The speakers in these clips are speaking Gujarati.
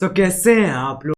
તો કેસે આપ લોગ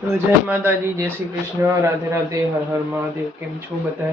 તો જય માતાજી, જય શ્રી કૃષ્ણ. રાધે રાધે, હર હર મહાદેવ. કેમ છો બધા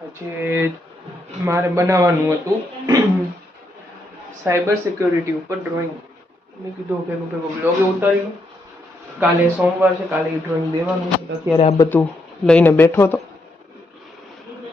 પછી મારે બનાવવાનું હતું. સાયબર સિક્યોરિટી ઉપર ડ્રોઈંગ મેં કીધું કે એનું પેલું બ્લોગે ઉતાર્યું કાલે સોમવાર છે, કાલે ડ્રોઈંગ દેવાનું છે. અત્યારે આ બધું લઈને બેઠો હતો.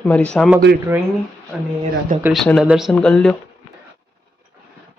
મારી સામગ્રી ડ્રોઈંગની અને રાધા રાધાકૃષ્ણના દર્શન કરી લ્યો.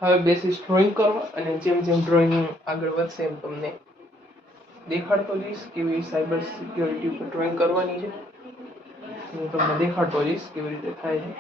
હવે બેસીસ ડ્રોઈંગ કરો અને જેમ જેમ ડ્રોઈંગ આગળ વધશે એમ તમને દેખાડતો જઈશ કેવી સાયબર સિક્યોરિટી ઉપર ડ્રોઈંગ કરવાની છે. હું તમને દેખાડતો જઈશ કેવી રીતે થાય છે.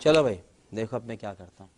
ચલો ભાઈ દેખો અબ ક્યાં કરતા.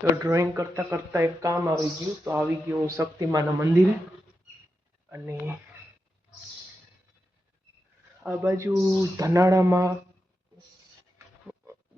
તો ડ્રોઈંગ કરતા કરતા એક કામ આવી ગયું તો આવી ગયું હું શક્તિમાના મંદિરે. અને આ બાજુ ધનાળામાં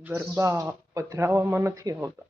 ગરબા પધરાવવામાં નથી આવતા.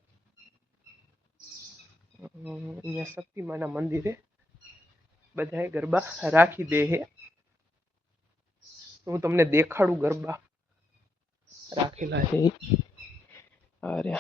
અહીંયા શક્તિમાના મંદિરે બધાએ ગરબા રાખી દે છે હું તમને દેખાડું ગરબા રાખેલા છે અરે,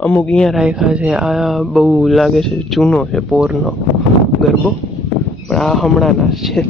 અમુક અહીંયા રાખ્યા છે. આ બહુ લાગે છે જૂનો છે, પોરનો ગરબો. પણ આ હમણાંના છે.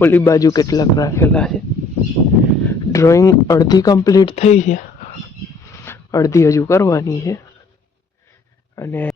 ઓલી બાજુ કેટલાક રાખેલા છે. ડ્રોઈંગ અડધી કમ્પ્લીટ થઈ છે. અડધી હજુ કરવાની છે. અને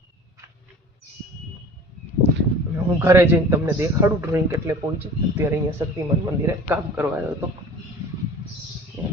હું ઘરે જઈને તમને દેખાડું ડ્રોઈંગ કેટલે પહોંચી અત્યારે અહીંયા શક્તિમાન મંદિરે કામ કરવા આવ્યો હતો.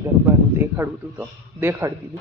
ગરબાનું દેખાડું હતું તો દેખાડી દીધું.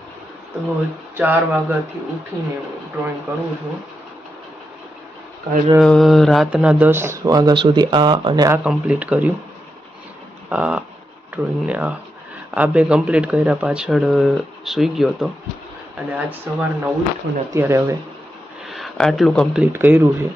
તો ચાર વાગ્યાથી ઉઠીને ડ્રોઈંગ કરું છું. કાલ રાતના દસ વાગ્યા સુધી આ અને આ કમ્પ્લીટ કર્યું. આ ડ્રોઈંગને આ આ બે કમ્પ્લીટ કર્યા પાછળ સૂઈ ગયો હતો. અને આજ સવારના ઉઠ્યો ને અત્યારે હવે આટલું કમ્પ્લીટ કર્યું છે.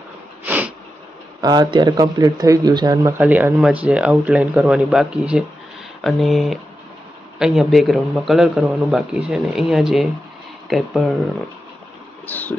આ અત્યારે કમ્પ્લીટ થઈ ગયું છે. આનમાં ખાલી આનમાં જ આઉટલાઇન કરવાની બાકી છે. અને અહીંયા બેકગ્રાઉન્ડમાં કલર કરવાનું બાકી છે. અને અહીંયા જે કંઈ પણ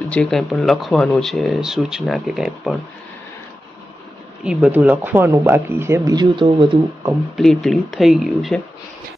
જે કંઈ પણ લખવાનું છે, સૂચના કે કંઈ પણ એ બધું લખવાનું બાકી છે. બીજું તો બધું કમ્પ્લીટલી થઈ ગયું છે.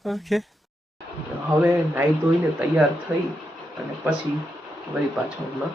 ઓકે હવે નાહી ધોઈને તૈયાર થઈ અને પછી વળી પાછળમાં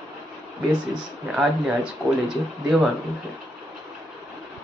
બેસીશ ને આજ ને આજ કોલેજે દેવાનું છે.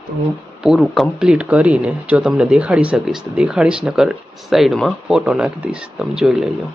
તો હું પૂરું કમ્પ્લીટ કરીને જો તમને દેખાડી શકીશ તો દેખાડીશ નકર સાઈડમાં ફોટો નાખી દઈશ. તમે જોઈ લેજો.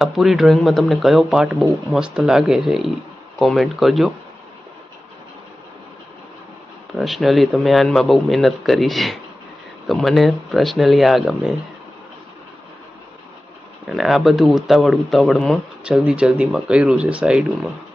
આ પૂરી ડ્રોઈંગમાં તમને કયો પાર્ટ બહુ મસ્ત લાગે છે એ કોમેન્ટ કરજો. પર્સનલી તમે આનમાં બહુ મહેનત કરી છે. તો મને પર્સનલી આ ગમે. અને આ બધું ઉતાવળ ઉતાવળમાં જલ્દી જલ્દીમાં કર્યું છે સાઈડમાં.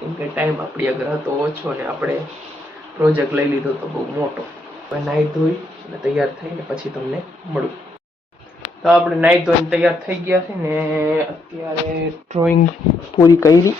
કેમ કે ટાઈમ આપણી આગળ હતો ઓછો ને આપણે પ્રોજેક્ટ લઈ લીધો તો બહુ મોટો. હવે નાહી ધોઈ અને તૈયાર થઈને પછી તમને મળું. તો આપણે નાહી ધોઈને તૈયાર થઈ ગયા છે ને અત્યારે ડ્રોઈંગ પૂરી કરી.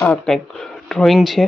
આ કંઈક ડ્રોઈંગ છે.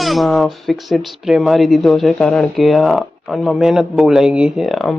એમાં ફિક્સિડ સ્પ્રે મારી દીધો છે કારણ કે આ આમાં મહેનત બહુ લાગી છે. આમ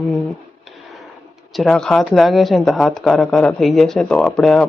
જરાક હાથ લાગે છે ને તો હાથ કારા કારા થઈ જાય છે તો આપણે આ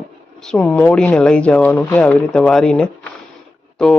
શું મોડીને લઈ જવાનું છે આવી રીતે વારીને. તો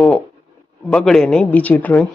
બગડે નહીં બીજી ડ્રોઈંગ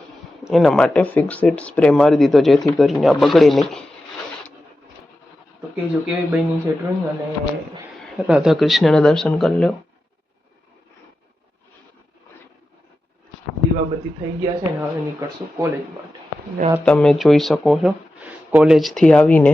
એના માટે ફિક્સિડ સ્પ્રે મારી દીધો જેથી કરીને આ બગડે નહીં. તો કહેજો કેવી બની છે ડ્રોઈંગ અને રાધા કૃષ્ણના દર્શન કરી લો દીવાબત્તી થઈ ગયા છે ને હવે નીકળશું કોલેજ માટે. આ તમે જોઈ શકો છો કોલેજથી આવીને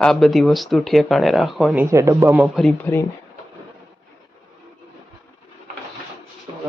આ બધી વસ્તુ ઠેકાણે રાખવાની છે ડબ્બામાં ભરી ભરીને.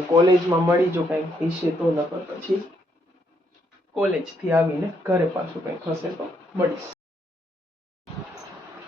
કોલેજમાં મળી જો કંઈક હશે તો નકર પછી કોલેજથી આવીને ઘરે પાછું કંઈક હશે તો મળીશ.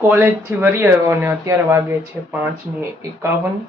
કોલેજથી વરી આવ્યો અને અત્યારે વાગે છે પાંચ ને એકાવન.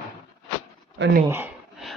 અને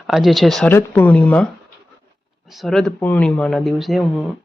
આજે છે શરદ પૂર્ણિમા. શરદ પૂર્ણિમાના દિવસે હું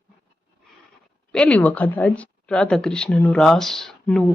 પહેલી વખત આજ રાધા કૃષ્ણનું રાસનું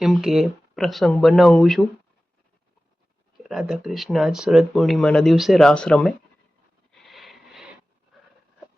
એમ કે પ્રસંગ બનાવું છું. રાધા કૃષ્ણ આજ શરદ પૂર્ણિમાના દિવસે રાસ રમે.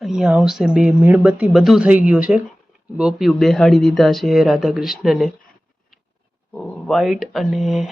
અહીંયા આવશે બે મીણબત્તી બધું થઈ ગયું છે. ગોપીઓ બેહાડી દીધા છે રાધા કૃષ્ણને અને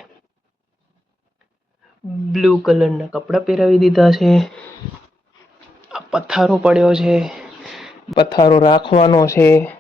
બ્લુ કલરના કપડાં પહેરાવી દીધા છે. આ પથારો પડ્યો છે. પથારો રાખવાનો છે.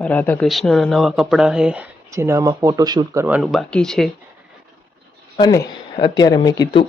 રાધા કૃષ્ણના નવા કપડાં છે, જેના આમાં ફોટોશૂટ કરવાનું બાકી છે. અને અત્યારે મેં કીધું,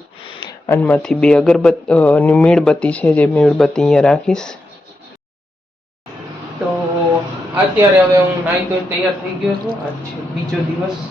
આનમાંથી બે અગરબત્તી મીણબત્તી છે, જે મીણબત્તી અહીંયા રાખીશ. અત્યારે હવે હું નાઈ ધોઈ તૈયાર થઈ ગયો છું. આજ બીજો દિવસ.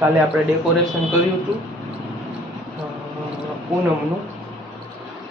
કાલે આપણે ડેકોરેશન કર્યું હતું. પૂનમનું.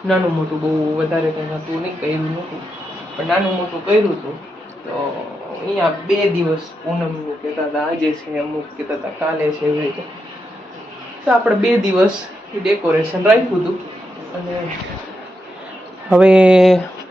નાનું મોટું બહુ વધારે કંઈ હતું નહીં કર્યું નહોતું. પણ નાનું મોટું કર્યું હતું. તો અહીંયા બે દિવસ પૂનમનું કહેતા હતા, આજે છે અમુક કહેતા હતા, કાલે છે એવી તો આપણે બે દિવસ ડેકોરેશન રાખ્યું હતું. અને હવે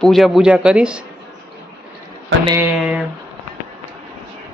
પૂજા પૂજા કરીશ. અને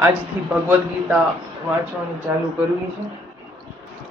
આજથી ભગવદ્ ગીતા વાંચવાનું ચાલુ કરવી છે.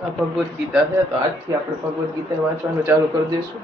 આ ભગવદ્ ગીતા છે, તો આજથી આપણે ભગવદ્ ગીતા વાંચવાનું ચાલુ કરી દઈશું.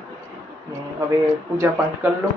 ને હવે પૂજા પાઠ કરી લો.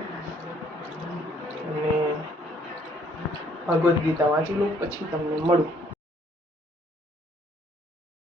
અને ભગવદ્ ગીતા વાંચી લો, પછી તમને મળું.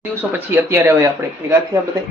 દિવસો પછી અત્યારે હવે આપણે ભેગા થયા બધા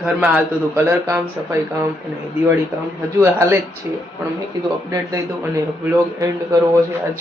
ઘરમાં હાલતું હતું કલર કામ, સફાઈ કામ અને દિવાળી કામ હજુ હાલે જ છે. પણ મેં કીધું અપડેટ દઈ દઉં અને બ્લોગ એન્ડ કરવો છે આજ.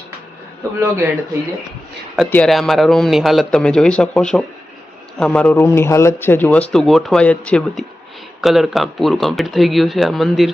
તો બ્લોગ એન્ડ થઈ જાય. અત્યારે આ મારા રૂમની હાલત તમે જોઈ શકો છો. આ મારો રૂમની હાલત છે. હજુ વસ્તુ ગોઠવાય જ છે બધી. કલર કામ પૂરું કમ્પ્લીટ થઈ ગયું છે. આ મંદિર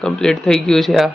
કમ્પ્લીટ થઈ ગયું છે. આ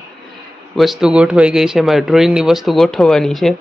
વસ્તુ ગોઠવાઈ ગઈ છે. મારે ડ્રોઈંગની વસ્તુ ગોઠવવાની છે.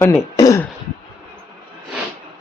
અને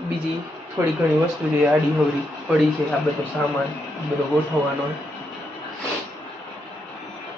બીજી થોડી ઘણી વસ્તુ જે આડી હોડી પડી છે આ બધો સામાન આ બધો ગોઠવવાનો.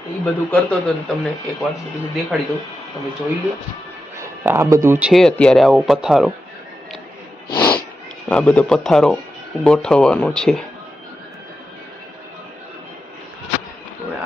એ બધું કરતો હતો તમને એક વાર દેખાડી દઉં. તમે જોઈ લો આ બધું છે અત્યારે આવો પથારો. આ બધો પથારો ગોઠવવાનો છે.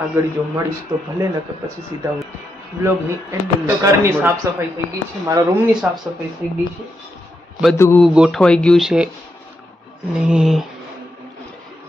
આગળ જો મળીશ તો ભલે ને કે પછી સીધા બ્લોગની એન્ડિંગ તો ઘરની સાફ સફાઈ થઈ ગઈ છે મારા રૂમની સાફ સફાઈ થઈ ગઈ છે. બધું ગોઠવાઈ ગયું છે ને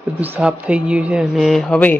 બધું સાફ થઈ ગયું છે અને હવે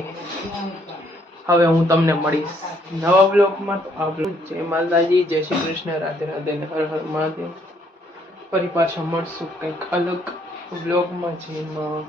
હવે હું તમને મળીશ નવા બ્લોગમાં. તો આ જય માલદાજી જય શ્રી કૃષ્ણ, રાધે રાધે ને હર હર મહાદેવ. ફરી પાછા મળશું કંઈક અલગ બ્લોગમાં જેમાં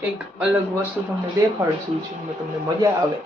કંઈક અલગ વસ્તુ તમને દેખાડશું, જેમાં તમને મજા આવે.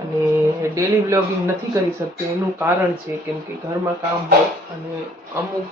અને ડેલી વ્લોગિંગ નથી કરી શકતી, એનું કારણ છે કેમ કે ઘરમાં કામ હોય અને અમુક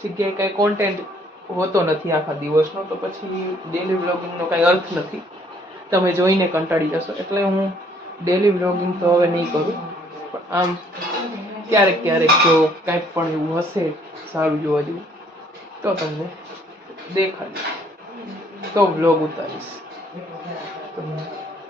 જગ્યાએ કાંઈ કોન્ટેન્ટ હોતો નથી આખા દિવસનો, તો પછી ડેલી વ્લોગિંગનો કાંઈ અર્થ નથી. તમે જોઈને કંટાળી જશો. એટલે હું ડેલી વ્લોગિંગ તો હવે નહીં કરું. પણ આમ ક્યારેક ક્યારેક જો કાંઈક પણ એવું હશે, સારું જોવા જેવું તો તમને દેખાડીશ. તો વ્લોગ ઉતારીશ.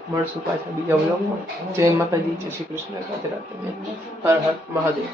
મળશું પાછા બીજા વ્લોગમાં જય માતાજી જય શ્રી કૃષ્ણ રાધે રાધે. હર હર મહાદેવ.